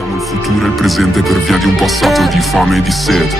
Siamo il futuro e il presente per via di un passato di fame e di sete.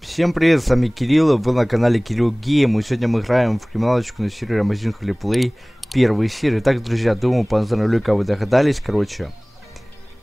Всем привет, с вами Кирилл, вы на канале Кирилл Гейм, и сегодня мы играем в криминалочку на сервере Amazon Holy Play, первые серии. Так, друзья, думаю, по названию вы догадались, короче.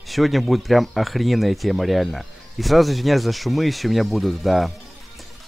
Сегодня будет прям охрененная тема, реально. И сразу извиняюсь за шумы, если у меня будут, да.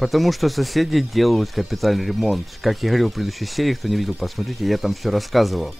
Потому что соседи делают капитальный ремонт. Как я говорил в предыдущей серии, кто не видел, посмотрите, я там все рассказывал.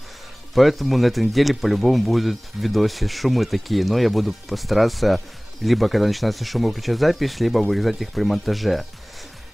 Поэтому на этой неделе по-любому будут в видосе шумы такие, но я буду постараться либо когда начинается шум выключать запись, либо вырезать их при монтаже.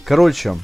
Короче,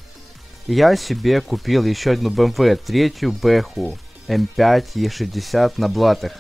я себе купил еще одну BMW, третью Бэху М5 E60 на блатах.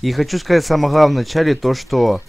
И хочу сказать самое главное в начале то, что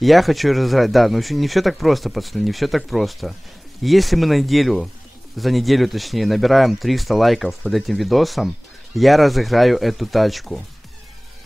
я хочу разыграть. Да, но не все так просто, пацаны, не все так просто. Если мы на неделю, за неделю точнее, набираем 300 лайков под этим видосом, я разыграю эту тачку.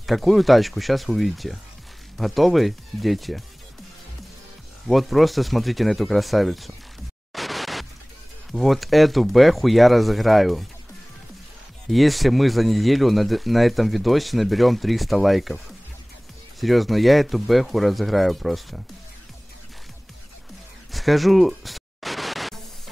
Какую тачку, сейчас вы увидите. Готовы, дети? Вот просто смотрите на эту красавицу. Вот эту бэху я разыграю. Если мы за неделю на, на этом видосе наберем 300 лайков. Серьезно, я эту бэху разыграю просто. Скажу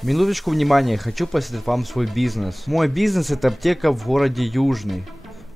Минуточку внимания, хочу посетить вам свой бизнес. Мой бизнес это аптека в городе Южный.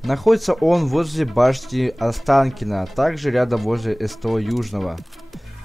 Находится он возле башни Останкина, а также рядом возле СТО Южного.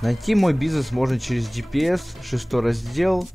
Найти мой бизнес можно через GPS, шестой раздел.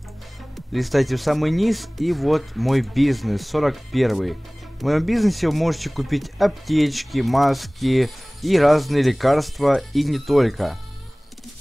Листайте в самый низ и вот мой бизнес, 41. В моем бизнесе вы можете купить аптечки, маски и разные лекарства и не только.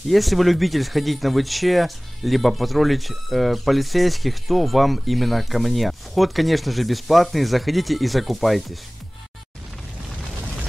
Если вы любитель сходить на ВЧ, либо патрулить э, полицейских, то вам именно ко мне. Вход, конечно же, бесплатный, заходите и закупайтесь.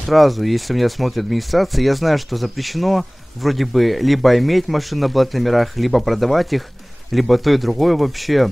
Сразу, если меня смотрит администрация, я знаю, что запрещено вроде бы либо иметь машины на блат номерах, либо продавать их, либо то и другое вообще.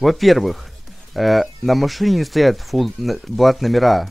Во-первых, э, на машине не стоят full блат номера,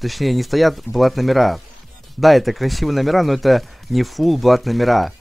точнее не стоят блат номера. Да, это красивые номера, но это не full блат номера.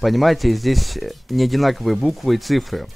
Понимаете, здесь не одинаковые буквы и цифры.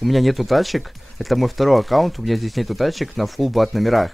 У меня нету тачек, это мой второй аккаунт, у меня здесь нету тачек на full блат номерах.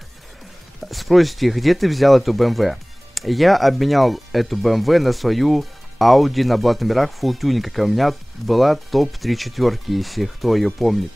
Спросите, где ты взял эту BMW? Я обменял эту BMW на свою Audi на блат номерах full tuning, как у меня была топ-3 четверки, если кто ее помнит.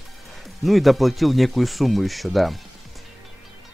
Ну и доплатил некую сумму еще, да.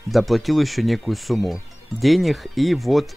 Доплатил еще некую сумму денег, и вот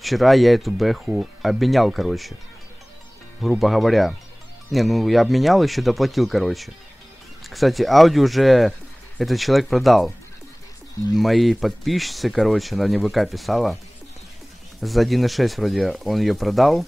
вчера я эту бэху обменял, короче грубо говоря. Не, ну я обменял, еще доплатил, короче. Кстати, Ауди уже этот человек продал. Моей подписчице, короче, она мне ВК писала. За 1.6 вроде он ее продал.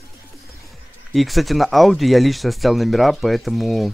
И, кстати, на Ауди я лично оставил номера, поэтому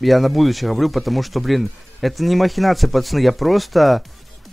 я на будущее говорю, потому что, блин, это не махинация, пацаны, я просто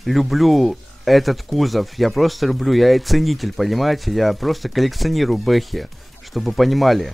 люблю этот кузов, я просто люблю, я ценитель, понимаете, я просто коллекционирую бэхи чтобы понимали.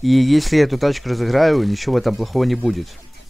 И если я эту тачку разыграю, ничего в этом плохого не будет.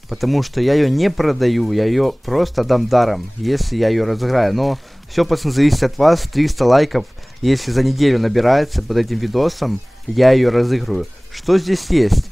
Потому что я ее не продаю, я ее просто дам даром, если я ее разыграю. Но все, пацаны, зависит от вас. 300 лайков, если за неделю набирается под этим видосом, я ее разыграю. Что здесь есть?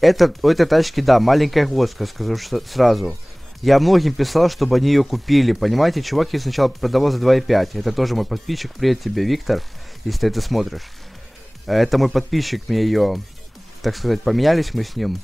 Это, у этой тачки, да, маленькая госка, скажу что, сразу. Я многим писал, чтобы они ее купили, понимаете? Чувак я сначала продавал за 2,5. Это тоже мой подписчик, привет тебе, Виктор, если ты это смотришь. Это мой подписчик, мне ее, так сказать, поменялись мы с ним.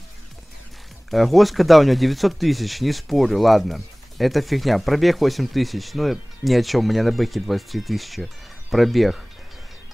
Э, Госка, да, у него 900 тысяч, не спорю, ладно. Это фигня. Пробег 8 тысяч, ну, ни о чем, у меня на бэке 23 тысячи. Пробег.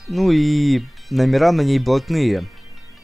Ну и номера на ней блатные.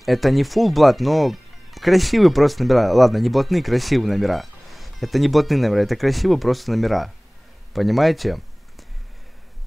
Это не full блат, но красивые просто номера. Ладно, не блатные, красивые номера. Это не блатные номера, это красивые просто номера. Понимаете?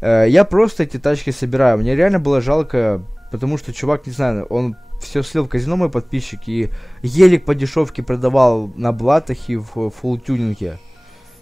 Э, я просто эти тачки собираю. Мне реально было жалко Потому что чувак, не знаю, он все слил в казино, мой подписчик, и елик по дешевке продавал на блатах и в фулл тюнинге.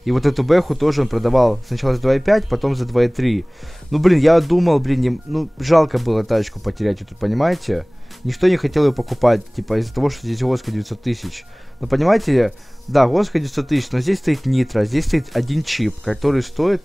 И вот эту бэху тоже он продавал сначала за 2.5, потом за 2.3. Ну, блин, я думал, блин, не, ну, жалко было тачку потерять эту, понимаете? Никто не хотел ее покупать, типа, из-за того, что здесь Госка 900 тысяч. Но понимаете, да, Госка 900 тысяч, но здесь стоит нитро, здесь стоит один чип, который стоит,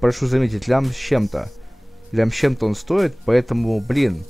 прошу заметить, лям с чем-то лям чем-то он стоит, поэтому, блин,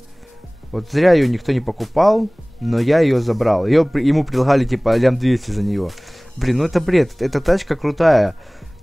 вот зря ее никто не покупал, но я ее забрал. Ее, ему предлагали типа лям 200 за нее. Блин, ну это бред, эта тачка крутая.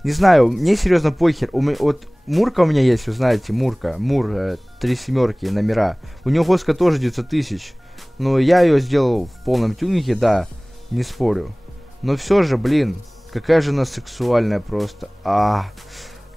Не знаю, мне серьезно похер. У меня, вот Мурка у меня есть, вы знаете, Мурка. Мур, э, три семерки, номера. У него госка тоже 900 тысяч. Но я ее сделал в полном тюнинге, да, не спорю. Но все же, блин, какая же она сексуальная просто. А,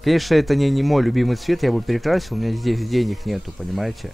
конечно, это не, не мой любимый цвет, я бы перекрасил, у меня здесь денег нету, понимаете?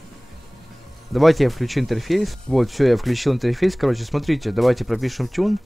Давайте я включу интерфейс. Вот, все, я включил интерфейс. Короче, смотрите, давайте пропишем тюн.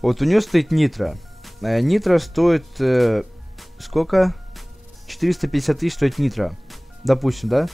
Вот у нее стоит нитро. Э, нитро стоит... Э, сколько? 450 тысяч стоит нитро. Допустим, да?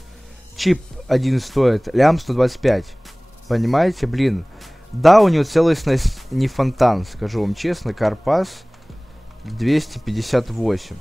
Чип один стоит лям 125. Понимаете, блин. Да, у него целостность не фонтан, скажу вам честно. Карпас 258.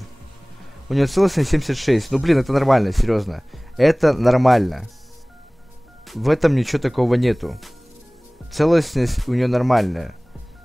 У него целостность 76. Ну, блин, это нормально, серьезно. Это нормально. В этом ничего такого нету. Целостность у нее нормальная.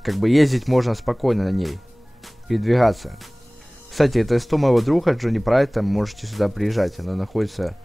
Как бы ездить можно спокойно на ней. Передвигаться. Кстати, это 100 моего друга Джонни Прайта. Можете сюда приезжать. Она находится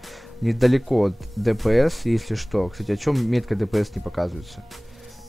недалеко от ДПС, если что. Кстати, о чем метка ДПС не показывается?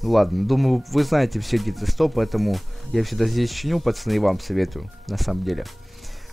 Ну ладно, думаю, вы знаете все где-то 100, поэтому я всегда здесь чиню, пацаны, и вам советую, на самом деле.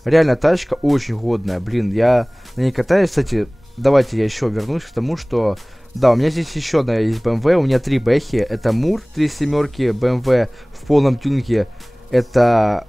Реально, тачка очень годная, блин, я на ней катаюсь, кстати, давайте я еще вернусь к тому, что да, у меня здесь еще одна есть BMW, у меня три бэхи. Это Мур, три семерки, BMW в полном тюнинге. Это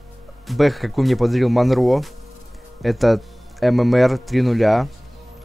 бэх, какой мне подарил Монро. Это ММР 3.0.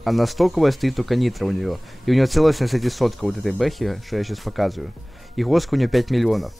Она стоковая, стоит только нитро у нее. И у нее целостная, кстати, сотка вот этой бэхи, что я сейчас показываю. И госка у нее 5 миллионов.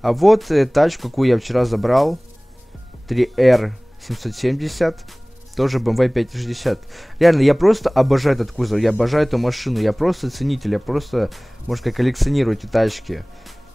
А вот э, тачку, какую я вчера забрал. 3R 770 тоже BMW 560. Реально, я просто обожаю этот кузов, я обожаю эту машину, я просто ценитель, я просто, может, сказать, коллекционирую эти тачки.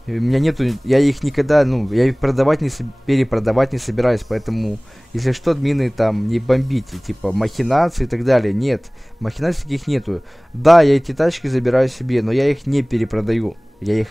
у меня нету, я их никогда, ну, я их продавать не, перепродавать не собираюсь, поэтому, если что, админы там не бомбите, типа, махинации и так далее, нет, махинаций таких нету. Да, я эти тачки забираю себе, но я их не перепродаю, я их,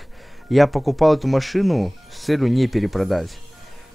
я покупал эту машину с целью не перепродать.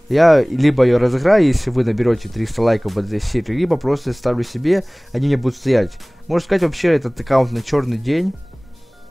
Я либо ее разыграю, если вы наберете 300 лайков в этой серии, либо просто ставлю себе, они мне будут стоять. Можно сказать, вообще этот аккаунт на черный день.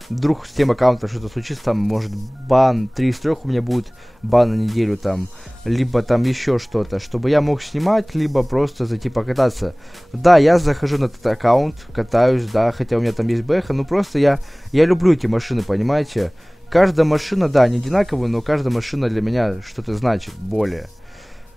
Вдруг с тем аккаунтом что-то случится, там, может, бан, 3 из 3 у меня будет бан на неделю, там, либо там еще что-то, чтобы я мог снимать, либо просто зайти покататься. Да, я захожу на этот аккаунт, катаюсь, да, хотя у меня там есть бэха, ну просто я, я люблю эти машины, понимаете? Каждая машина, да, не одинаковая, но каждая машина для меня что-то значит более.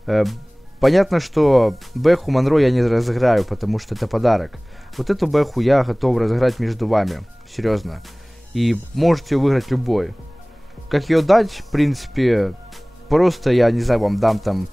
Э, понятно, что Бэху Монро я не разыграю, потому что это подарок. Вот эту Бэху я готов разыграть между вами. Серьезно. И можете выиграть любой. Как ее дать, в принципе, просто я, не знаю, вам дам там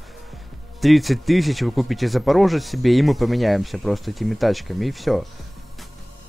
30 тысяч, вы купите Запорожец себе, и мы поменяемся просто этими тачками, и все.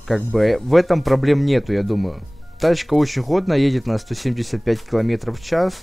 Как бы в этом проблем нету, я думаю. Тачка очень годная, едет на 175 км в час,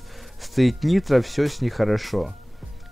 стоит нитро, все с ней хорошо.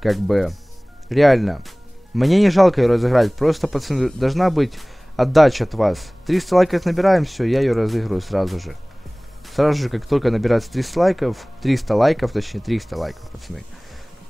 Как бы, реально. Мне не жалко ее разыграть, просто, пацаны, должна быть отдача от вас. 300 лайков набираем, все, я ее разыграю сразу же. Сразу же, как только набирается 300 лайков, 300 лайков, точнее 300 лайков, пацаны,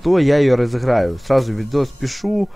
то я ее разыграю. Сразу видос пишу,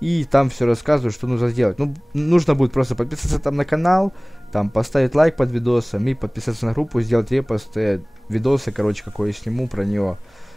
и там все рассказываю, что нужно сделать. Ну, нужно будет просто подписаться там на канал, там поставить лайк под видосом и подписаться на группу, сделать репосты, видосы, короче, какой я сниму про нее,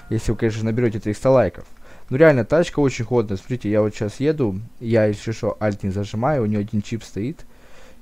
если вы, конечно, наберете 300 лайков. Ну реально, тачка очень ходная. Смотрите, я вот сейчас еду, я, если что, альт не зажимаю, у нее один чип стоит.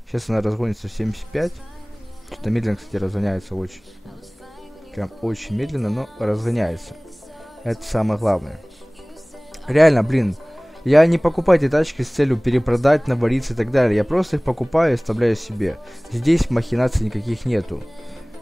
Сейчас она разгонится в 75. Что-то медленно, кстати, разгоняется очень. Прям очень медленно, но разгоняется. Это самое главное. Реально, блин, я не покупаю эти тачки с целью перепродать, навариться и так далее. Я просто их покупаю и оставляю себе. Здесь махинаций никаких нету.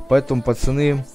Поэтому, пацаны,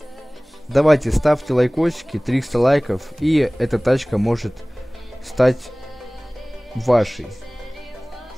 давайте ставьте лайкосики, 300 лайков, и эта тачка может стать вашей.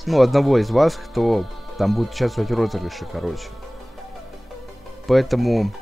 Ну, одного из вас, кто там будет участвовать в розыгрыше, короче. Поэтому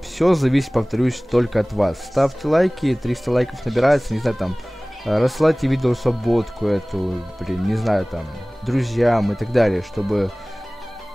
все зависит, повторюсь, только от вас. Ставьте лайки, 300 лайков набирается, не знаю, там Э, рассылайте видеосвободку эту, блин, не знаю, там, друзьям и так далее, чтобы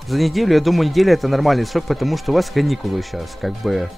за неделю, я думаю, неделя это нормальный срок, потому что у вас каникулы сейчас, как бы,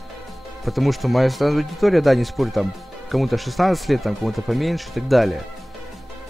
потому что моя аудитория, да, не спорю, там, кому-то 16 лет, там, кому-то поменьше и так далее,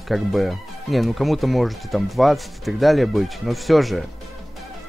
как бы, не, ну, кому-то может и там 20 и так далее быть, но все же,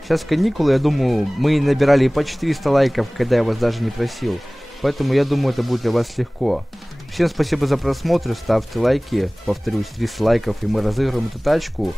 Сейчас каникулы, я думаю, мы набирали по 400 лайков, когда я вас даже не просил. Поэтому я думаю, это будет для вас легко. Всем спасибо за просмотр, ставьте лайки. Повторюсь, 300 лайков и мы разыграем эту тачку.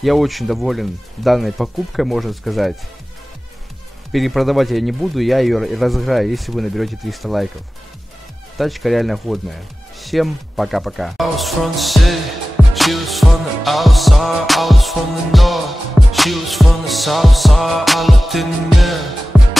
Я очень доволен данной покупкой, можно сказать. Перепродавать я не буду, я ее разыграю, если вы наберете 300 лайков. Тачка реально годная. Всем пока-пока.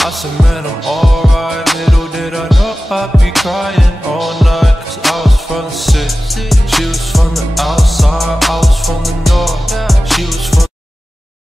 I said, man, I'm alright Little did I know I'd be crying